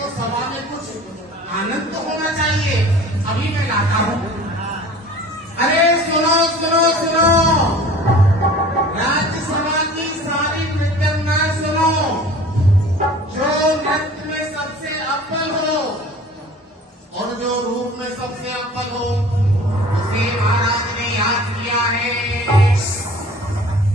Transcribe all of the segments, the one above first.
तो सभा में कुछ आनंद तो होना चाहिए, अभी मैं लाता हूँ। अरे सुनो सुनो सुनो। राज्यसभा की सारी नृत्यांगनाएँ सुनो। जो नृत्य में सबसे अव्वल हो और जो रूप में सबसे अव्वल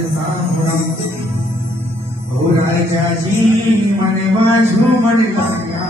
सर्वसाहुरम राजा जी मने बाजू मन लाया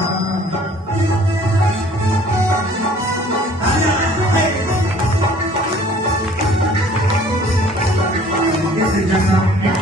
इस जन्म में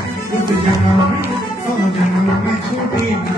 इस